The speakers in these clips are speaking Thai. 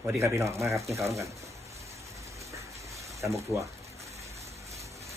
สวัสดีครับพี่น้องมาครับกินข้าวร่วมกันตำบกทัว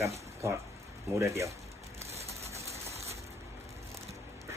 กับทอดหมูแดดเดียว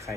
ไข่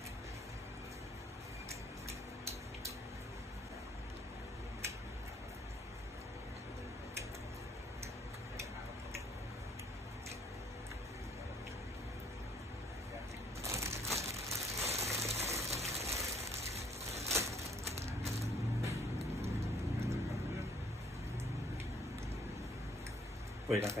ปุยกันไป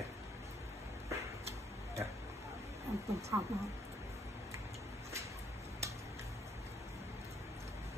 อะมันเป็นข้าวเนาะ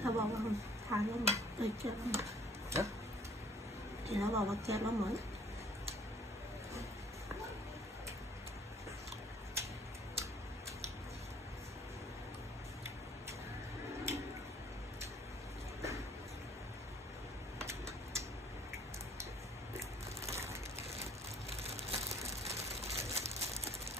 เขาบอกว่ามันทานแล้วหมดเอ้ยแก้แล้วหมดนะเห็นแล้วบอกว่าแก้แล้วหมด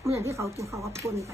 เมื่อที่เขากินเขาก็ปุ่นไป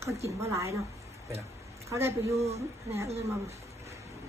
เขากินว่าร้ายเนาะไปนะเขาได้ไปอยู่แหนเอิญมา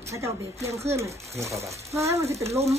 เขาจะเอาเบรกเที่ยงขึ้นเลยนี่ข้าวบ้านเพราะว่ามันจะเป็นลม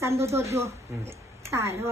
สันโดดๆอยู่อืมตายแล้ว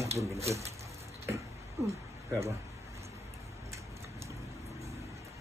มุกบุญกันคืออืมแบบว่า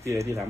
ที่อะไรที่ท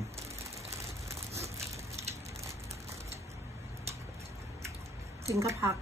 กินกับผัก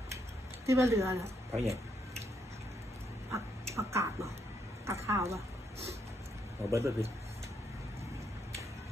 ที่ว่าเหลือน่ะำเพราะอย่างผักผักกาดเนาะกับข้าวป่ะเอาเบิร์ดก็คือ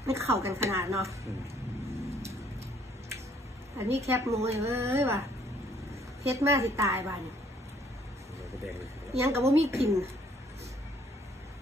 ไม่เข้ากันขนาดเนาะอืมอันนี้แคบหมูเนี่ยเอ้ยว่ะเพชรมากสิตายบ้านเนี่ยเดี๋ยวก็ แดงเลยยังกับว่ามีกลิ่น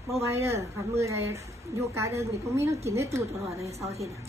เมื่อไว้เด้อขัดมืออะไรโยกาเดินนี่ก็มีต้องกินได้ตูดตลอดเลยเสาร์อาทิตย์อะ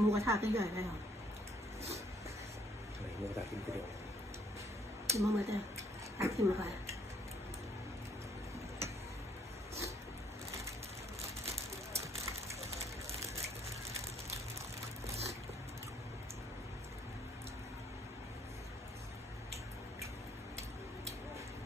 หมูกระทะก็ใหญ่เลยเหรออะไรเมื่อตากินคนเดียวกินมาเมื่อเด้อตักทิมไป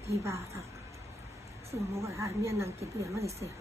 พี่บาค่ะซึ่งหมูกระทะเมียนางกินเปลี่ยนมาเสีย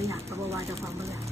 เจะความประหยัดก็บอกว่าเจะความประหยัด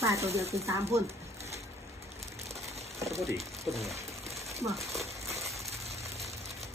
ปลาตัวเดียวกินสามคนก็ดีก็เป็นไงบอก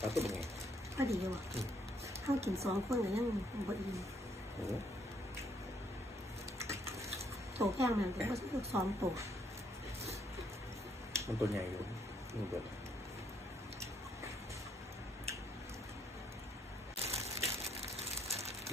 ปลาตัวเป็นไงก็ดีว่ะอืมข้าวกินสองคนก็ยังบ่อิ่มโอ้โหโตแพงนั่นแต่ก็ซื้อสองโตมันตัวใหญ่อยู่นี่เบิร์ด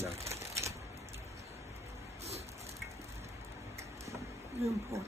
นะลืมโพด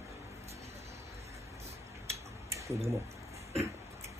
คุณนึกหมด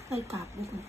เคยกราบนิดหนึง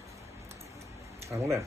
ทางพวกนั้น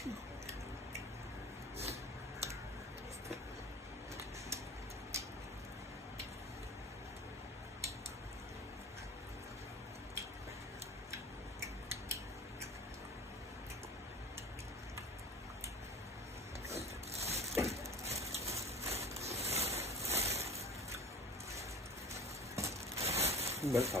เบิร์ดเขา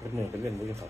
เป็นหนึ่งเป็นเรื่องเบิร์ดเขา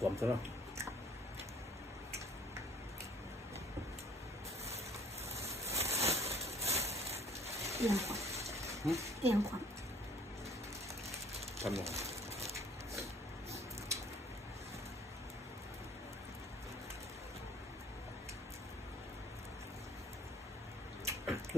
ความซะเนาะเอียงขวัญเอียงขวัญทำยังไง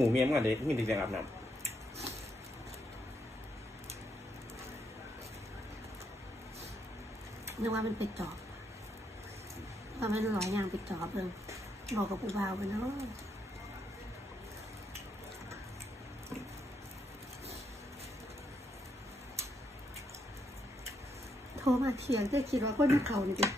หมูเมียมกันเด็กมีแต่เสียงอาบน้นึกว่ามันไปจอบว่ามันร้อยยางไปจอบเลยบอกกับกูบาวไปเนาะโทรมาเถียงจะคิดว่าคนเขานี่จะ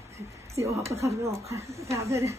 สิออกไปข้างนอกค่ะถามเลยนะ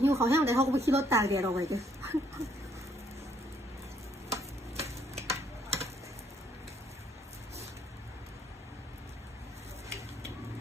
หิวเขาแห้งแต่เขาก็ไปขี่รถตากแดดออกไปเลย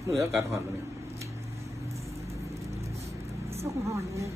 ำมืออากาศหอนมาเนี่ยส่งหอนเลย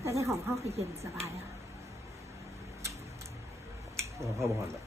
แต่ในของเข้าคือเย็นสบายอะเข้ามาหอนแบบ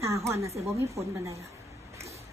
หนาหอนนะเสียบ่มีฝนบันไดอะ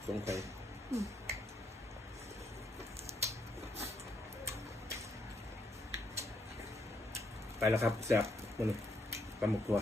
สงสัย อืม ไปแล้วครับแซ่บมือนี่ปลาหมึกตัว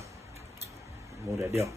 หมูเดียวเดียว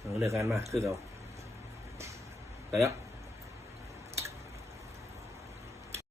หนูเลิกงานมาคือเราไปแล้ว